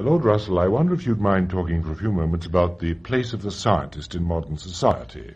Lord Russell, I wonder if you'd mind talking for a few moments about the place of the scientist in modern society.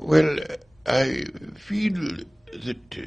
Well, I feel that uh,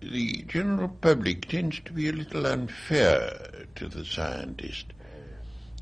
the general public tends to be a little unfair to the scientist.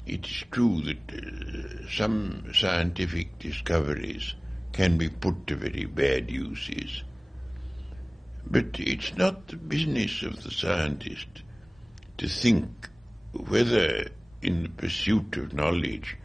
It is true that uh, some scientific discoveries can be put to very bad uses. But it's not the business of the scientist to think whether in the pursuit of knowledge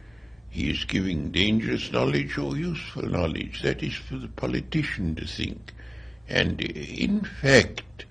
he is giving dangerous knowledge or useful knowledge. That is for the politician to think. And in fact,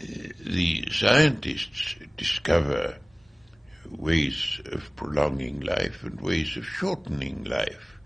the scientists discover ways of prolonging life and ways of shortening life.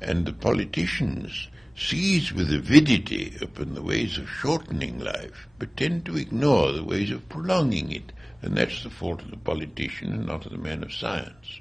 And the politicians seize with avidity upon the ways of shortening life, but tend to ignore the ways of prolonging it. And that's the fault of the politician and not of the man of science.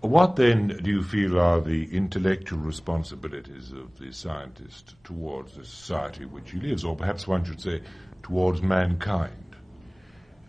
What then do you feel are the intellectual responsibilities of the scientist towards the society in which he lives, or perhaps one should say towards mankind?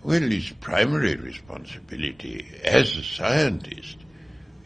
Well, his primary responsibility as a scientist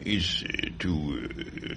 is uh, to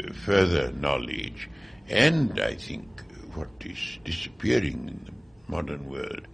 uh, further knowledge, and I think what is disappearing in the modern world,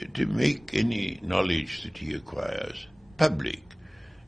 uh, to make any knowledge that he acquires public.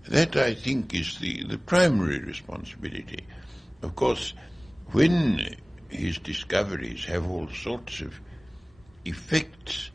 That, I think, is the, the primary responsibility. Of course, when his discoveries have all sorts of effects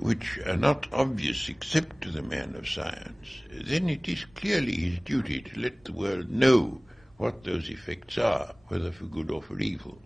which are not obvious except to the man of science, then it is clearly his duty to let the world know what those effects are, whether for good or for evil.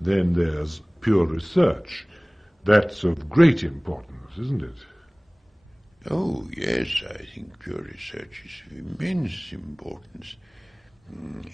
Then there's pure research. That's of great importance, isn't it? Oh, yes, I think pure research is of immense importance. Mm,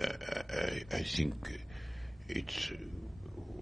I, I, I think it's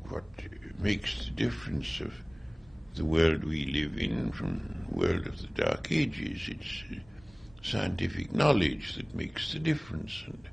what makes the difference of the world we live in from the world of the Dark Ages. It's scientific knowledge that makes the difference. And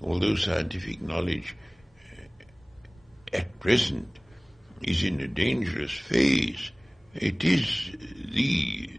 although scientific knowledge uh, at present is in a dangerous phase, it is the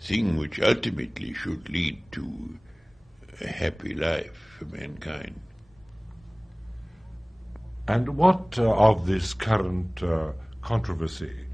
thing which ultimately should lead to a happy life for mankind. And what uh, of this current uh, controversy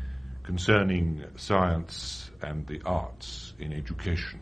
concerning science and the arts in education?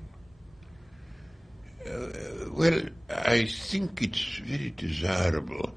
Uh, well, I think it's very desirable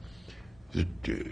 that uh,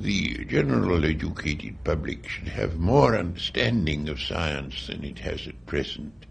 the general educated public should have more understanding of science than it has at present.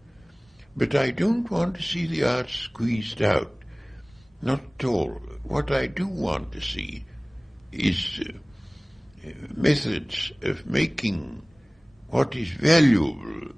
But I don't want to see the arts squeezed out. Not at all. What I do want to see is uh, methods of making what is valuable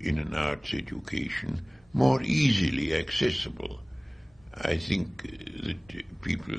in an arts education more easily accessible. I think that people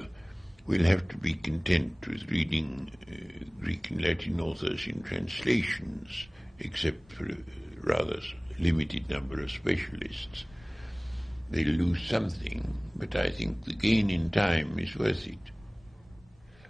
will have to be content with reading uh, Greek and Latin authors in translations, except for a rather limited number of specialists. They'll lose something, but I think the gain in time is worth it.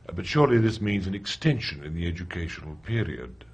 Uh, but surely this means an extension in the educational period.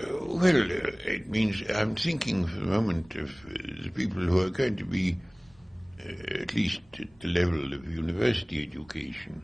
Well, uh, it means I'm thinking for the moment of uh, the people who are going to be, uh, at least at the level of university education.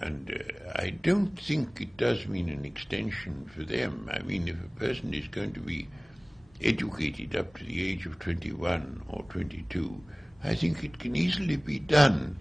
And I don't think it does mean an extension for them. I mean, if a person is going to be educated up to the age of 21 or 22, I think it can easily be done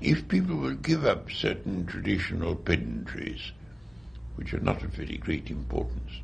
if people will give up certain traditional pedantries which are not of very great importance.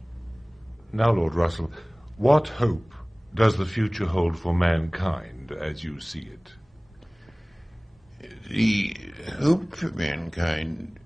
Now, Lord Russell, what hope does the future hold for mankind as you see it? The hope for mankind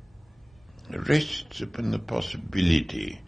rests upon the possibility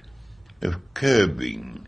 of curbing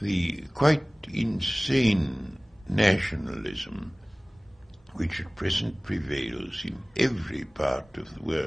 the quite insane nationalism which at present prevails in every part of the world.